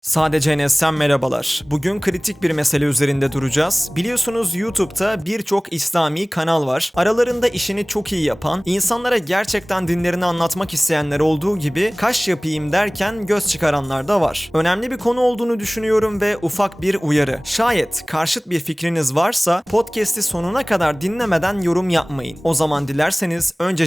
Sadece Enes'ten merhabalar. Bugün kritik bir mesele üzerinde duracağız. Biliyorsunuz YouTube'da birçok İslami kanal var. Aralarında işini çok iyi yapan, insanlara gerçekten dinlerini anlatmak isteyenler olduğu gibi kaş yapayım derken göz çıkaranlar da var. Önemli bir konu olduğunu düşünüyorum ve ufak bir uyarı. Şayet karşıt bir fikriniz varsa podcast'i sonuna kadar dinlemeden yorum yapmayın. O zaman dilerseniz önce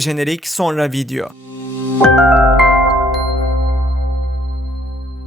jenerik sonra video.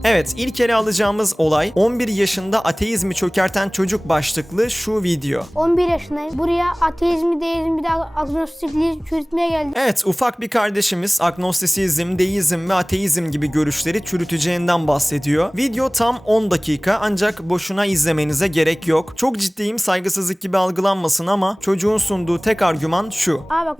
Evet, ilk ele alacağımız olay 11 yaşında ateizmi çökerten çocuk başlıklı şu video. 11 yaşındayım. Buraya ateizmi, deizmi, bir de agnostikliği çürütmeye geldim. Evet, ufak bir kardeşimiz agnostisizm, deizm ve ateizm gibi görüşleri çürüteceğinden bahsediyor. Video tam 10 dakika ancak boşuna izlemenize gerek yok. Çok ciddiyim, saygısızlık gibi algılanmasın ama çocuğun sunduğu tek argüman şu. Aa bak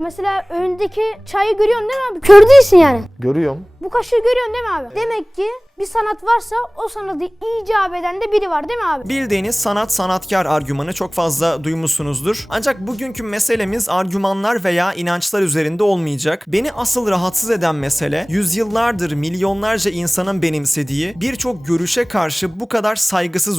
mesela önündeki çayı görüyorsun değil mi abi? Kör değilsin yani. Görüyorum. Bu kaşığı görüyorsun değil mi abi? Demek ki bir sanat varsa o sanatı icap eden de biri var değil mi abi? Bildiğiniz sanat sanatkar argümanı çok fazla duymuşsunuzdur. Ancak bugünkü meselemiz argümanlar veya inançlar üzerinde olmayacak. Beni asıl rahatsız eden mesele yüzyıllardır milyonlarca insanın benimsediği birçok görüşe karşı bu kadar saygısız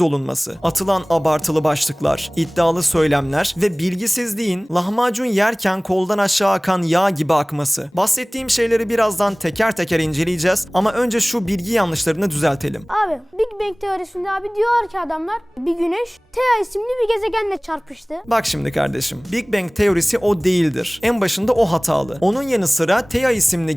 olunması. Atılan abartılı başlıklar, iddialı söylemler ve bilgisizliğin lahmacun yerken koldan aşağı akan yağ gibi akması. Bahsettiğim şeyleri birazdan teker teker inceleyeceğiz ama önce şu bilgi yanlışlarını düzeltelim. Abi Big Bang teorisinde abi diyor ki adamlar bir güneş Theia isimli bir gezegenle çarpıştı. Bak şimdi kardeşim, Big Bang teorisi o değildir. En başında o hatalı. Onun yanı sıra Theia isimli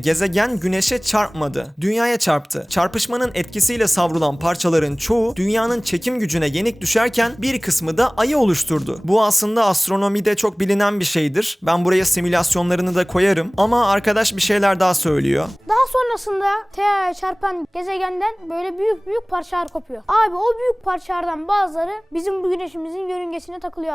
gezegen güneşe çarpmadı. Dünyaya çarptı. Çarpışmanın etkisiyle savrulan parçaların çoğu dünyanın çekim gücüne yenik düşerken bir kısmı da ayı oluşturdu. Bu aslında astronomide çok bilinen bir şeydir. Ben buraya simülasyonlarını da koyarım ama arkadaş bir şeyler daha söylüyor. Daha sonrasında Theia'ya çarpan gezegenden böyle büyük büyük parçalar kopuyor. Abi o büyük parçalardan bazıları bizim bu güneşimizin yörüngesine takılıyor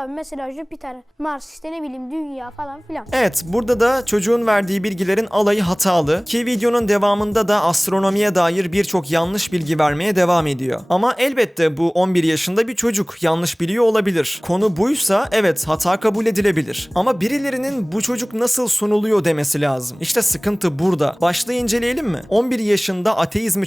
abi. Mesela Jüpiter, Mars, işte ne bileyim Dünya falan filan. Evet, burada da çocuğun verdiği bilgilerin alayı hatalı ki videonun devamında da astronomiye dair birçok yanlış bilgi vermeye devam ediyor. Ama elbette bu 11 yaşında bir çocuk yanlış biliyor olabilir. Konu buysa evet hata kabul edilebilir. Ama birilerinin bu çocuk nasıl sunuluyor demesi lazım. İşte sıkıntı burada. Başlığı inceleyelim mi? 11 yaşında ateizmi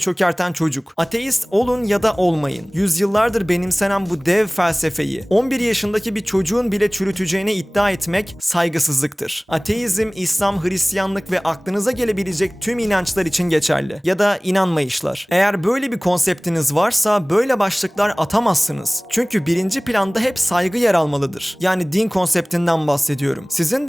çökerten çocuk. Ateist olun ya da olmayın. Yüzyıllardır benimsenen bu dev felsefeyi 11 yaşındaki bir çocuğun bile çürüteceğini iddia etmek saygısızlıktır. Ateizm, İslam, Hristiyanlık ve aklınıza gelebilecek tüm inançlar için geçerli. Ya da inanmayışlar. Eğer böyle bir konseptiniz varsa böyle başlıklar atamazsınız. Çünkü birinci planda hep saygı yer almalıdır. Yani din konseptinden bahsediyorum. Sizin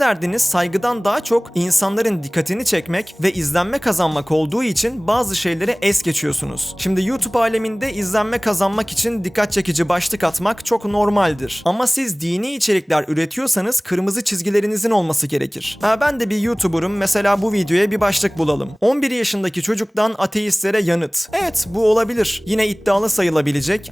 derdiniz saygıdan daha çok insanların dikkatini çekmek ve izlenme kazanmak olduğu için bazı şeyleri es geçiyorsunuz. Şimdi YouTube aleminde izlenme kazanmak için dikkat çekici başlık atmak çok normaldir. Ama siz dini içerikler üretiyorsanız kırmızı çizgilerinizin olması gerekir. Ha, ben de bir YouTuber'ım mesela bu videoya bir başlık bulalım. 11 yaşındaki çocuktan ateistlere yanıt. Evet bu olabilir. Yine iddialı sayılabilecek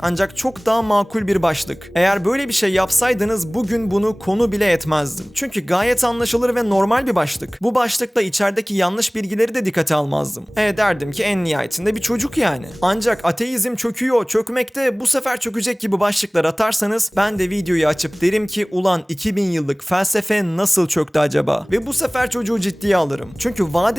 ancak çok daha makul bir başlık. Eğer böyle bir şey yapsaydınız bugün bunu konu bile etmezdim. Çünkü gayet anlaşılır ve normal bir başlık. Bu başlıkla içerideki yanlış bilgileri de dikkate almazdım. E derdim ki en nihayetinde bir çocuk yani. Ancak ateizm çöküyor, çökmekte bu sefer çökecek gibi başlıklar atarsanız ben de videoyu açıp derim ki ulan 2000 yıllık felsefe nasıl çöktü acaba? Ve bu sefer çocuğu ciddiye alırım. Çünkü vaat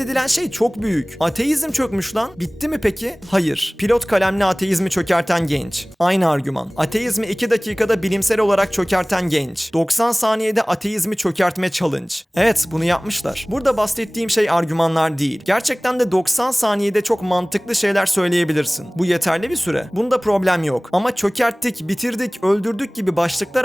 edilen şey çok büyük. Ateizm çökmüş lan. Bitti mi peki? Hayır. Pilot kalemle ateizmi çökerten genç. Aynı argüman. Ateizmi 2 dakikada bilimsel olarak çökerten genç. 90 saniyede ateizmi çökertme challenge. Evet bunu yapmışlar. Burada bahsettiğim şey argümanlar değil. Gerçekten de 90 saniyede çok mantıklı şeyler söyleyebilirsin. Bu yeterli bir süre. Bunda problem yok. Ama çökerttik, bitirdik, öldürdük gibi başlıklar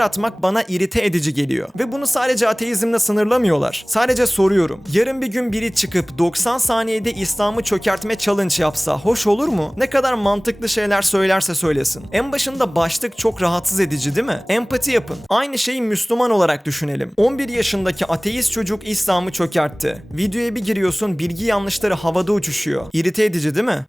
atmak bana irite edici geliyor. Ve bunu sadece ateizmle sınırlamıyorlar. Sadece soruyorum. Yarın bir gün biri çıkıp 90 saniyede İslam'ı çökertme challenge yapsa hoş olur mu? Ne kadar mantıklı şeyler söylerse söylesin. En başında başlık çok rahatsız edici değil mi? Empati yapın. Aynı şeyi Müslüman olarak düşünelim. 11 yaşındaki ateist çocuk İslam'ı çökertti. Videoya bir giriyorsun bilgi yanlışları havada uçuşuyor. İrite edici değil mi?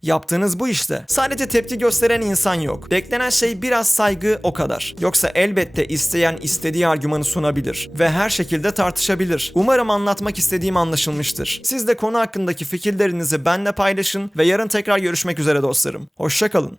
Yaptığınız bu işte. Sadece tepki gösteren insan yok. Beklenen şey biraz saygı o kadar. Yoksa elbette isteyen istediği argümanı sunabilir ve her şekilde tartışabilir. Umarım anlatmak istediğim anlaşılmıştır. Siz de konu hakkındaki fikirlerinizi benimle paylaşın ve yarın tekrar görüşmek üzere dostlarım. Hoşçakalın.